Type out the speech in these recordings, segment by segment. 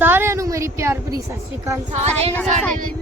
ਸਾਰਿਆਂ ਨੂੰ ਮੇਰੀ ਪਿਆਰ ਭਰੀ ਸਤਿ ਸ਼੍ਰੀ ਅਕਾਲ। ਸਾਰਿਆਂ ਨੂੰ ਸਾਡੇ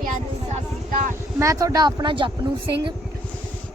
ਪਿਆਰ ਦੀ ਸਤਿ ਸ਼੍ਰੀ ਅਕਾਲ। ਮੈਂ ਤੁਹਾਡਾ ਆਪਣਾ ਜਪਨੂਰ ਸਿੰਘ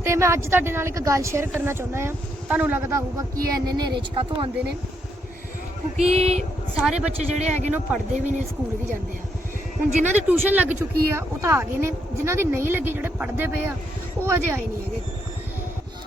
ਤੇ ਮੈਂ ਅੱਜ ਤੁਹਾਡੇ ਨਾਲ ਇੱਕ ਗੱਲ ਸ਼ੇਅਰ ਕਰਨਾ ਚਾਹੁੰਦਾ ਆ ਤੁਹਾਨੂੰ ਲੱਗਦਾ ਹੋਊਗਾ ਕਿ ਇਹ ਇੰਨੇ ਹਨੇਰੇ ਚ ਕਾਹਤੋਂ ਆਉਂਦੇ ਨੇ? ਕਿਉਂਕਿ ਸਾਰੇ ਬੱਚੇ ਜਿਹੜੇ ਹੈਗੇ ਨੇ ਉਹ ਪੜ੍ਹਦੇ ਵੀ ਨੇ ਸਕੂਲ ਵੀ ਜਾਂਦੇ ਆ। ਹੁਣ ਜਿਨ੍ਹਾਂ ਦੀ ਟਿਊਸ਼ਨ ਲੱਗ ਚੁੱਕੀ ਆ ਉਹ ਤਾਂ ਆ ਗਏ ਨੇ। ਜਿਨ੍ਹਾਂ ਦੀ ਨਹੀਂ ਲੱਗੀ ਜਿਹੜੇ ਪੜ੍ਹਦੇ ਪਏ ਆ ਉਹ ਅਜੇ ਆਏ ਨਹੀਂ ਹੈਗੇ।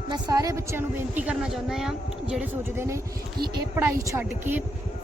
ਮੈਂ ਸਾਰੇ ਬੱਚਿਆਂ ਨੂੰ ਬੇਨਤੀ ਕਰਨਾ ਚਾਹੁੰਦਾ ਆ ਜਿਹੜੇ ਸੋਚਦੇ ਨੇ ਕਿ ਇਹ ਪੜ੍ਹਾਈ ਛੱਡ ਕੇ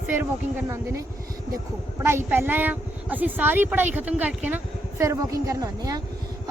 ਫਿਰ ਵਾਕਿੰਗ ਕਰਨ ਆਉਂਦੇ ਨੇ। ਦੇਖੋ ਪੜ੍ਹਾਈ ਪਹਿਲਾਂ ਆ। ਅਸੀਂ ਸਾਰੀ ਪੜ੍ਹਾਈ ਖਤਮ ਕਰਕੇ ਨਾ ਫਿਰ ਵਾਕਿੰਗ ਕਰਨ ਆਉਂਦੇ ਆ।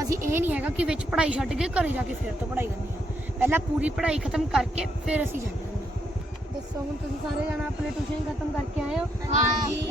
ਅਸੀਂ ਇਹ ਨਹੀਂ ਹੈਗਾ ਕਿ ਵਿੱਚ ਪੜ੍ਹਾਈ ਛੱਡ ਕੇ ਘਰੇ ਜਾ ਕੇ ਫਿਰ ਤੋਂ ਪੜ੍ਹਾਈ ਕਰਨੀ ਆ। ਪਹਿਲਾਂ ਪੂਰੀ ਪੜ੍ਹਾਈ ਖਤਮ ਕਰਕੇ ਫਿਰ ਅਸੀਂ ਜਾਂਦੇ ਹੁੰਦੇ ਹਾਂ ਦੱਸੋ ਹੁਣ ਤੁਸੀਂ ਸਾਰੇ ਜਾਣਾ ਆਪਣੇ ਟਿਊਸ਼ਨ ਖਤਮ ਕਰਕੇ ਆਏ ਹੋ? ਹਾਂਜੀ।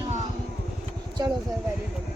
ਚਲੋ ਫਿਰ ਵੈਰੀ ਗੁੱਡ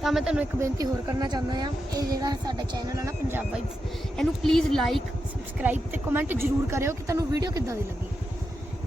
ਤਾਂ ਮੈਂ ਤੁਹਾਨੂੰ ਇੱਕ ਬੇਨਤੀ ਹੋਰ ਕਰਨਾ ਚਾਹੁੰਦਾ ਆ। ਇਹ ਜਿਹੜਾ ਸਾਡਾ ਚੈਨਲ ਹੈ ਨਾ ਪੰਜਾਬ ਵਾਈਬਸ ਇਹਨੂੰ ਪਲੀਜ਼ ਲਾਈਕ ਸਬਸਕ੍ਰਾਈਬ ਤੇ ਕਮੈਂਟ ਜ਼ਰੂਰ ਕਰਿਓ ਕਿ ਤੁਹਾਨੂੰ ਵੀਡੀਓ ਕਿੱਦਾਂ ਦੀ ਲੱਗੀ।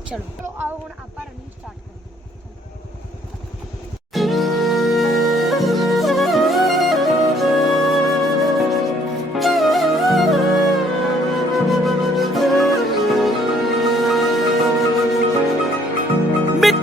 ਚਲੋ। ਚਲੋ ਆਓ ਹੁਣ ਆਪਾਂ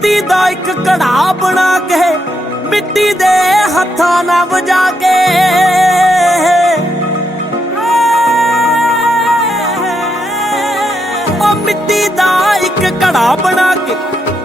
ਮਿੱਟੀ ਦਾ ਇੱਕ ਘੜਾ ਬਣਾ ਕੇ, ਮਿੱਟੀ ਦੇ ਹੱਥਾਂ ਨਾਲ ਵਜਾ ਕੇ। ਉਹ ਮਿੱਟੀ ਦਾ ਇੱਕ ਘੜਾ ਬਣਾ ਕੇ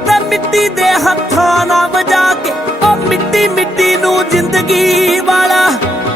ਤੇ ਮਿੱਟੀ ਦੇ ਹੱਥਾਂ ਨਾਲ ਵਜਾ ਕੇ, ਉਹ ਮਿੱਟੀ ਮਿੱਟੀ ਨੂੰ ਜ਼ਿੰਦਗੀ ਵਾਲਾ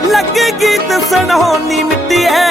ਲੱਗੇ ਗੀਤ ਸੁਣਾਉਣੀ ਮਿੱਟੀ ਐ।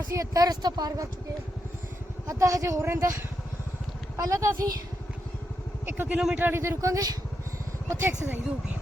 ਅਸੀਂ ਅੱਧਾ ਰਸਤਾ ਪਾਰ ਕਰ ਚੁੱਕੇ ਅੱਧਾ ਹਜੇ ਹੋਰ ਰਹਿੰਦਾ। ਪਹਿਲਾਂ ਤਾਂ ਅਸੀਂ 1 ਕਿਲੋਮੀਟਰ ਵਾਲੀ ਤੇ ਰੁਕਾਂਗੇ, ਉੱਥੇ ਐਕਸਰਸਾਈਜ਼ ਹੋਊਗੀ।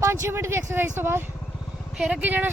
5-6 ਮਿੰਟ ਦੀ ਐਕਸਰਸਾਈਜ਼ ਤੋਂ ਬਾਅਦ ਫਿਰ ਅੱਗੇ ਜਾਣਾ,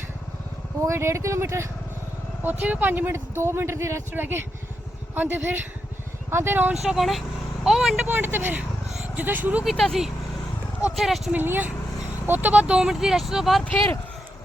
ਹੋ ਗਏ 1.5 ਕਿਲੋਮੀਟਰ। ਉੱਥੇ ਵੀ 5 ਮਿੰਟ 2 ਮਿੰਟ ਦੀ ਰੈਸਟ ਲੈ ਕੇ ਆਂਦੇ ਫਿਰ ਆਂਦੇ ਨੌਨ ਸਟਾਪ ਆਣਾ ਉਹ ਐਂਡ ਪੁਆਇੰਟ ਤੇ ਫਿਰ ਜਦੋਂ ਸ਼ੁਰੂ ਕੀਤਾ ਸੀ, ਉੱਥੇ ਰੈਸਟ ਮਿਲਣੀ ਆ। ਉਸ ਤੋਂ ਬਾਅਦ 2 ਮਿੰਟ ਦੀ ਰੈਸਟ ਤੋਂ ਬਾਅਦ ਫਿਰ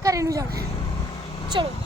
ਘਰੇ ਨੂੰ ਜਾਣਾ। ਚਲੋ।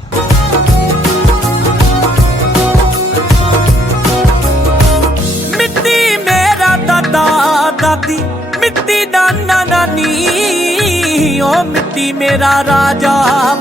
ਦਾਦੀ ਮਿੱਟੀ ਨਾਨਾ ਨਾਨੀ ਓ ਮਿੱਟੀ ਮੇਰਾ ਰਾਜਾ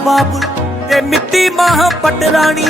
ਬਾਬੂ ਤੇ ਮਿੱਟੀ ਮਾਂ ਪਟਰਾਣੀ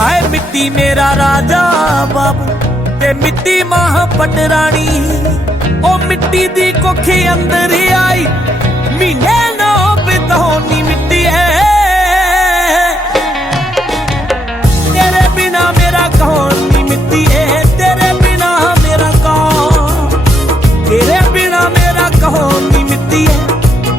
ਹਾਏ, ਮਿੱਟੀ ਮੇਰਾ ਰਾਜਾ ਬਾਬੂ ਤੇ ਮਿੱਟੀ ਮਾਂ ਪਟਰਾਣੀ ਓ ਮਿੱਟੀ ਦੀ ਕੁੱਖ ਅੰਦਰ ਆਈ, ਮਹੀਨੇ ਨੋ ਬਿਤੋਨੀ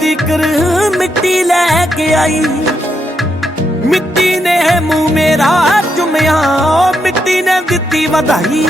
ਤੀਕਰ ਮਿੱਟੀ ਲੈ ਕੇ ਆਈ। ਮਿੱਟੀ ਨੇ ਮੂੰਹ ਮੇਰਾ ਚੁੰਮਿਆ ਮਿੱਟੀ ਨੇ ਦਿੱਤੀ ਵਧਾਈ।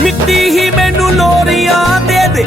ਮਿੱਟੀ ਹੀ ਮੈਨੂੰ ਲੋਰੀਆਂ ਦੇ ਦੇ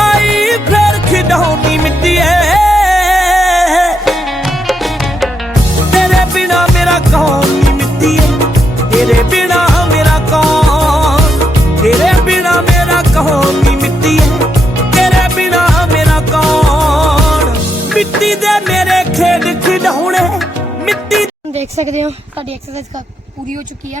ਸਕਦੇ ਹੋ। ਸਾਡੀ ਐਕਸਰਸਾਈਜ਼ ਪੂਰੀ ਹੋ ਚੁੱਕੀ ਹੈ।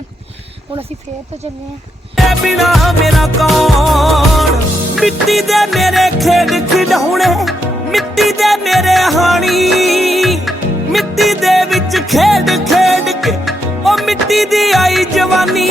ਹੁਣ ਅਸੀਂ ਫੇਰ ਤੋਂ ਚੱਲੇ ਹਾਂ। ਬਿਨਾ ਮੇਰਾ ਕੌਣ? ਮਿੱਟੀ ਦੇ ਮੇਰੇ ਖੇਡ ਖਿਡਾਉਣੇ ਮਿੱਟੀ ਦੇ ਮੇਰੇ ਹਾਣੀ। ਮਿੱਟੀ ਦੇ ਵਿੱਚ ਖੇਡ ਖੇਡ ਕੇ ਉਹ ਮਿੱਟੀ ਦੀ ਆਈ ਜਵਾਨੀ।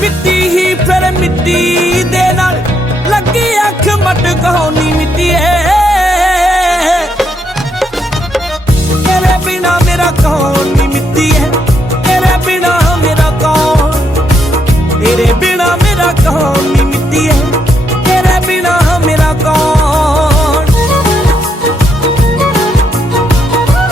ਮਿੱਟੀ ਹੀ ਫਿਰ ਮਿੱਟੀ ਦੇ ਨਾਲ ਲੱਗੀ ਅੱਖ ਮਟਕਾਉਣੀ। ਮਿੱਟੀ ਏ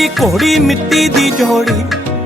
ਦੀ ਘੋੜੀ ਮਿੱਟੀ ਦੀ ਜੋੜੀ,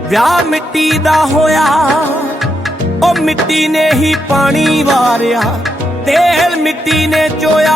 ਵਿਆਹ ਮਿੱਟੀ ਦਾ ਹੋਇਆ। ਉਹ ਮਿੱਟੀ ਨੇ ਹੀ ਪਾਣੀ ਵਾਰਿਆ, ਤੇਲ ਮਿੱਟੀ ਨੇ ਚੋਇਆ।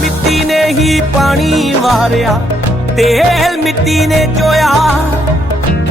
ਮਿੱਟੀ ਨੇ ਹੀ ਪਾਣੀ ਵਾਰਿਆ, ਤੇਲ ਮਿੱਟੀ ਨੇ ਚੋਇਆ।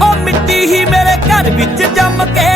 ਉਹ ਮਿੱਟੀ ਹੀ ਮੇਰੇ ਘਰ ਵਿੱਚ ਜੰਮ ਕੇ,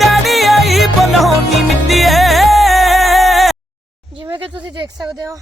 ਡੈਡੀ ਆਈ ਬਣਾਉਣੀ ਮਿੱਟੀ ਏ ਜਿਵੇਂ ਕਿ ਤੁਸੀਂ ਦੇਖ ਸਕਦੇ ਹੋ,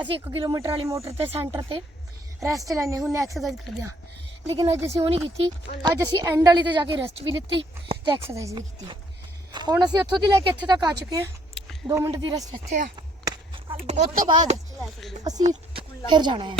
ਅਸੀਂ 1 ਕਿਲੋਮੀਟਰ ਵਾਲੀ ਮੋਟਰ ਤੇ ਸੈਂਟਰ ਤੇ ਰੈਸਟ ਲੈਣੇ ਹੁੰਨੇ ਐਕਸਰਸਾਈਜ਼ ਕਰਦੇ ਹਾਂ। ਲੇਕਿਨ ਅੱਜ ਅਸੀਂ ਉਹ ਨਹੀਂ ਕੀਤੀ। ਅੱਜ ਅਸੀਂ ਐਂਡ ਵਾਲੀ ਤੇ ਜਾ ਕੇ ਰੈਸਟ ਵੀ ਲਿੱਤੀ ਤੇ ਐਕਸਰਸਾਈਜ਼ ਵੀ ਕੀਤੀ। ਹੁਣ ਅਸੀਂ ਉੱਥੋਂ ਦੀ ਲੈ ਕੇ ਇੱਥੇ ਤੱਕ ਆ ਚੁੱਕੇ ਹਾਂ। 2 ਮਿੰਟ ਦੀ ਰੈਸਟ ਇੱਥੇ ਆ। ਉਸ ਤੋਂ ਬਾਅਦ ਅਸੀਂ ਫਿਰ ਜਾਣਾ ਹੈ।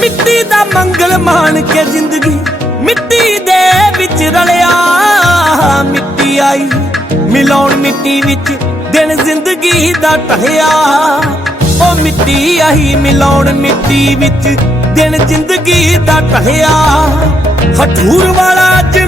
ਮਿੱਟੀ ਦਾ ਮੰਗਲ ਮਾਣ ਕੇ ਜ਼ਿੰਦਗੀ ਮਿੱਟੀ ਦੇ ਵਿੱਚ ਰਲਿਆ। ਮਿੱਟੀ ਆਈ, ਮਿਲਾਉਣ ਮਿੱਟੀ ਵਿੱਚ ਦਿਨ ਜ਼ਿੰਦਗੀ ਦਾ ਟਹਿਆ ਉਹ ਮਿੱਟੀ ਆਹੀ ਮਿਲਾਉਣ ਮਿੱਟੀ ਵਿੱਚ ਦਿਨ ਜ਼ਿੰਦਗੀ ਦਾ ਟਹਿਆ ਹਠੂਰ ਵਾਲਾ ਅੱਜ